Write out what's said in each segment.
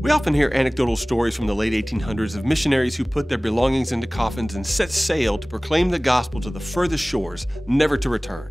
We often hear anecdotal stories from the late 1800s of missionaries who put their belongings into coffins and set sail to proclaim the gospel to the furthest shores, never to return.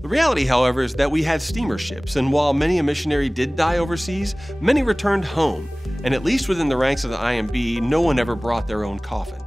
The reality, however, is that we had steamer ships, and while many a missionary did die overseas, many returned home, and at least within the ranks of the IMB, no one ever brought their own coffin.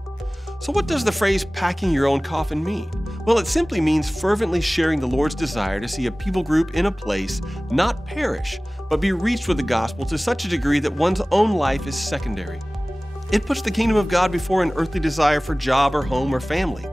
So, what does the phrase packing your own coffin mean? Well, it simply means fervently sharing the Lord's desire to see a people group in a place not perish, but be reached with the gospel to such a degree that one's own life is secondary. It puts the kingdom of God before an earthly desire for job or home or family.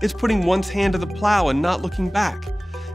It's putting one's hand to the plow and not looking back.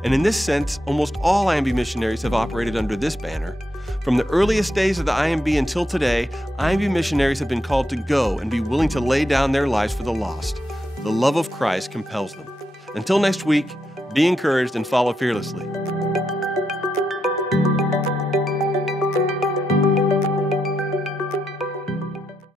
And in this sense, almost all IMB missionaries have operated under this banner. From the earliest days of the IMB until today, IMB missionaries have been called to go and be willing to lay down their lives for the lost. The love of Christ compels them. Until next week, be encouraged and follow fearlessly.